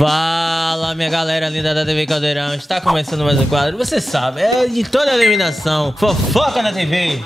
Fala, minha galera linda da TV Caldeirão. Está começando mais um quadro. Você sabe, é de toda a eliminação. Fofoca na TV.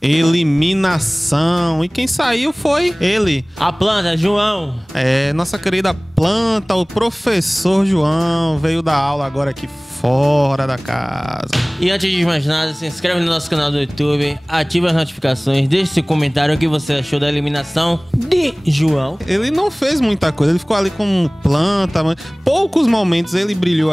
Eliminação. E quem saiu foi ele. A planta, João. É, nossa querida planta, o professor João, veio dar aula agora aqui fora da casa. E antes de mais nada, se inscreve no nosso canal do YouTube, ativa as notificações, deixe seu comentário o que você achou da eliminação de João. Ele não fez muita coisa, ele ficou ali como planta, mas poucos momentos ele brilhou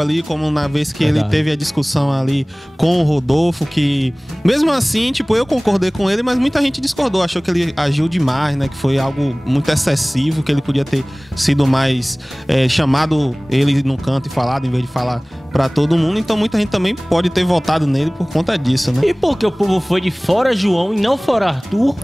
ali, como na vez que Verdade. ele teve a discussão ali com o Rodolfo, que mesmo assim, tipo, eu concordei com ele, mas muita gente discordou, achou que ele agiu demais, né? Que foi algo muito excessivo, que ele podia ter sido mais é, chamado ele no canto e falado, em vez de falar pra todo mundo. Então muita gente também pode ter votado nele por conta disso, né? E porque o povo foi de fora João e não fora Arthur,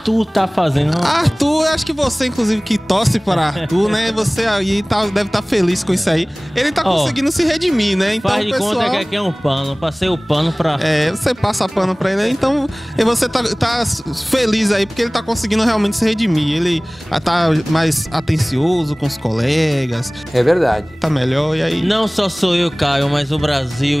Arthur tá fazendo? Arthur, acho que você, inclusive, que torce para Arthur, né? Você aí tá- deve estar feliz com isso aí. Ele tá Ó, conseguindo se redimir, né? Então, Faz de pessoal, conta que aqui é um pano. Passei o pano pra. é, você passa pano pra ele, então e você tá, tá feliz aí porque ele tá conseguindo realmente se redimir. Ele tá mais atencioso com os colegas, É verdade. tá melhor e aí. Não só sou eu, Caio, mas o Brasil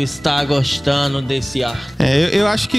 está gostando desse ar. É, eu, eu acho que.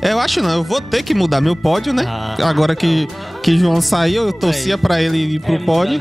Eu acho não, eu vou ter que mudar meu pódio, né? Ah. Agora que, que João saiu, eu torcia pra ele ir pro É, pódio.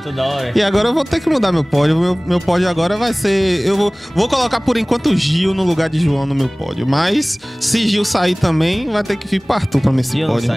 E agora eu vou ter que mudar meu pódio. Meu, meu pódio agora vai ser. Eu vou, vou colocar por enquanto o Gil no lugar de João no meu pódio. Mas se Gil sair também, vai ter que vir para Arthur pra mim esse Gil pódio.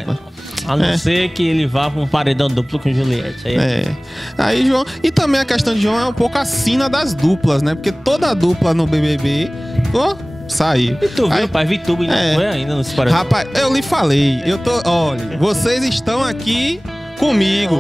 A não É. ser que ele vá pra um paredão duplo com Juliette. Aí É. Aí, João. E também a questão de João é um pouco a sina das duplas, né? Porque toda dupla no BBB. Ó, saiu. E tu viu, Aí- pai? Vitube não É. ainda nos paredão. Rapaz, eu lhe falei. Eu tô. Olha, vocês estão aqui comigo.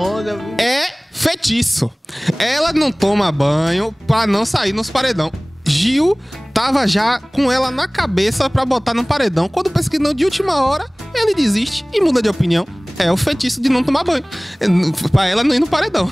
é feitiço. Ela não toma banho pra não sair nos paredão. Gil tava já com ela na cabeça pra botar no paredão. Quando pensa que não, de última hora, ele desiste e muda de opinião. É o feitiço de não tomar banho. É, Pra ela não ir no paredão.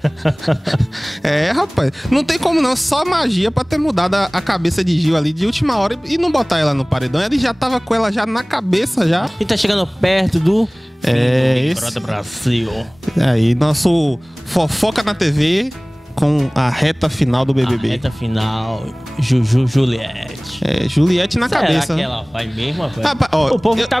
é, rapaz. Não tem como não. Só magia pra ter mudado a, a cabeça de Gil ali de última hora e não botar ela no paredão. Ele já tava com ela já na cabeça já. E tá chegando perto do. É, do esse- Brasil. Aí, nosso fofoca na TV com a reta final do A BBB. reta final, Juju Juliette. É, Juliette na Será cabeça. que ela vai mesmo, rapaz? Rapaz, ó, o povo eu- tá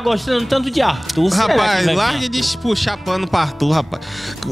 gostando tanto de Arthur. será Rapaz, vir? de puxar pano pra Arthur, rapaz.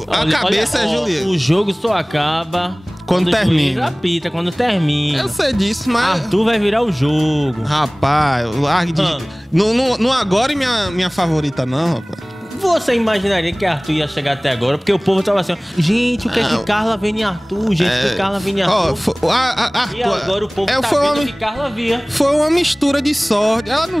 A Olha- cabeça olha, é ó, Juliette. O jogo só acaba Quando o juiz termina. apita, quando termina. Eu sei disso, mas. Arthur vai virar o jogo. Rapaz, largue de. Ah. Não, não, não agora minha, minha favorita, não, rapaz. Você imaginaria que Arthur ia chegar até agora? Porque o povo tava assim, ó, gente, o que é que Carla vem em Arthur? Gente, o que Carla vem em Ó, Arthur? foi- a, a, Arthur, e agora o povo é, tá foi vendo uma, que Carla via. Foi uma mistura de sorte. Ela não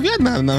via nada, não.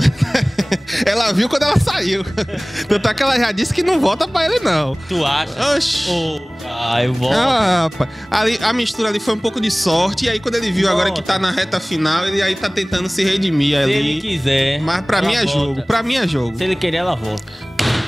ela viu quando ela saiu. Tanto é que ela já disse que não volta pra ele, não. Tu acha? Oxi. Ô, Caio, volta. Ah, rapaz. Ali, a mistura ali foi um pouco de sorte. E aí, quando ele viu agora que tá na reta final, ele aí tá tentando se redimir Se ele ali. quiser. Mas pra mim é volta. jogo. Pra mim é jogo. Se ele querer, ela volta.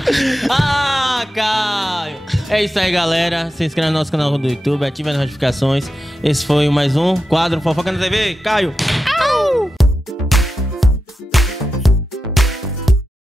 ah, Caio! É isso aí, galera. Se inscreve no nosso canal do YouTube, ative as notificações. Esse foi mais um quadro Fofoca na TV. Caio!